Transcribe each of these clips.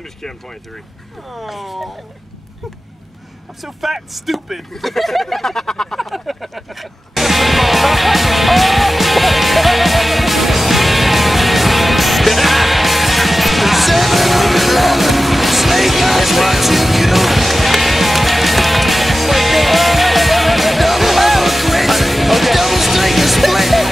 I'm just kidding, I'm 23. Oh. I'm so fat and stupid.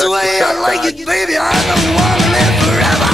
The way I like it, baby. I don't want to live forever.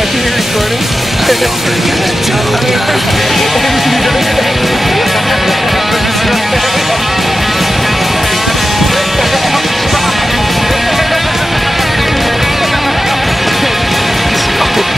Are you recording? Don't forget a joke.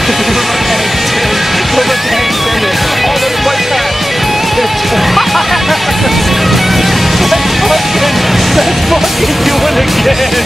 Oh, That's fucking doing it again.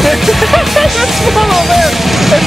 That's small, man.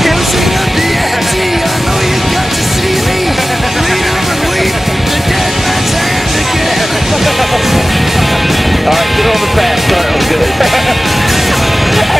Pushing up the ante, I know you got to see me. Lean over and weep, the dead man's again. Alright, get on the fast. Alright, I'm good.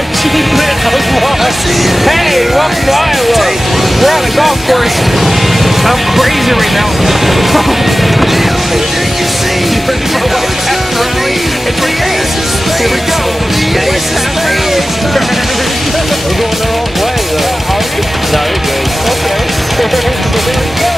Achievement unlocked. See. Hey, welcome to Iowa. We're on a golf course. I'm crazy right now. Here we go. Of. We're going the wrong way, though. Are we? No, you're good. Okay. Here we go.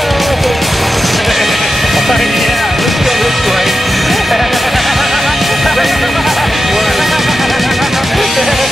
yeah, let's go this way.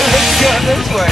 let's go this way.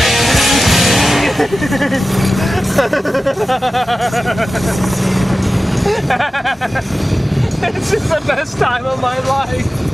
this is the best time of my life.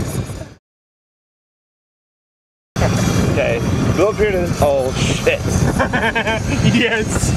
Okay, go up here to this. Oh shit. yes,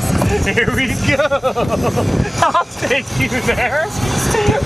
here we go. I'll take you there.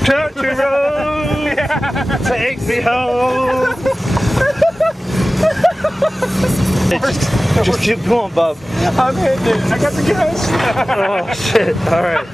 Country road, take me home. just, just keep going, Bob. I'm hitting it. I got the gas. oh shit! All right.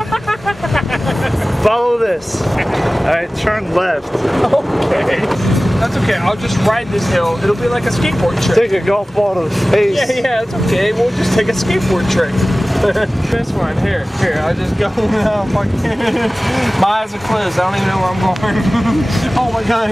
Follow this. All right, turn left. Okay. That's okay. I'll just ride this hill. It'll be like a skateboard trick. Take a golf ball to the face. Yeah, yeah, it's okay. We'll just take a skateboard trick. this one here, here. I'll just go. now. fuck. My eyes are closed. I don't even know where I'm going. oh my god.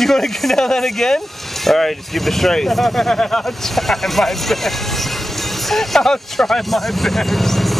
you want to go down that again? All right, just keep it straight. I'll try my best. I'll try my best.